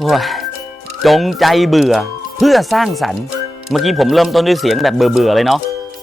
โอ้ยจงใจเบื่อเพื่อสร้างสรรค์ เมื่อกี้ผมเริ่มต้นด้วยเสียงแบบเบื่อๆเลยเนาะ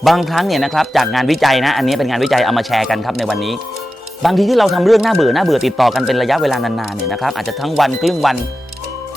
บางครั้งเนี่ยนะครับจากงานวิจัยนะ อันนี้เป็นงานวิจัยเอามาแชร์กันครับในวันนี้ บางทีที่เราทำเรื่องน่าเบื่อน่าเบื่อติดต่อกันเป็นระยะเวลานานๆเนี่ยนะครับอาจจะทั้งวันครึ่งวัน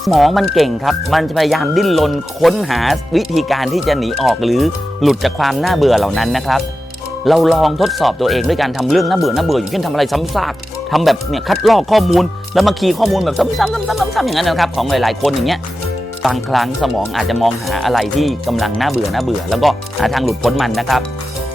สมองมันเก่งครับ มันจะพยายามดิ้นรนค้นหาวิธีการที่จะหนีออกหรือหลุดจากความน่าเบื่อเหล่านั้นนะครับ เราลองทดสอบตัวเองด้วยการทำเรื่องน่าเบื่อน่าเบื่ออย่างเช่นทำอะไรซ้ำซากทำแบบเนี่ยคัดลอกข้อมูล แล้วมาคีย์ข้อมูลแบบซ้ำๆซ้ำๆซ้ำๆอย่างนั้นนะครับของหลาย ๆ คนอย่างเงี้ยบางครั้งสมองอาจจะมองหาอะไรที่กำลังน่าเบื่อน่าเบื่อ แล้วก็หาทางหลุดพ้นมันนะครับ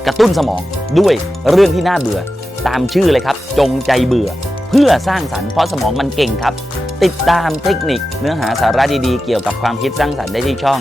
กระตุ้นสมองด้วยเรื่องที่น่าเบื่อ ตามชื่อเลยครับ จงใจเบื่อ เพื่อสร้างสรรค์เพราะสมองมันเก่งครับ ติดตามเทคนิคเนื้อหาสาระดีๆ เกี่ยวกับความคิดสร้างสรรค์ได้ที่ช่อง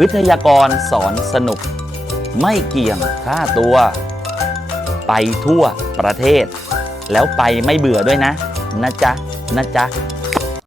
วิทยากรสอนสนุก ไม่เกี่ยงค่าตัว ไปทั่วประเทศ แล้วไปไม่เบื่อด้วยนะนะจ๊ะนะจ๊ะ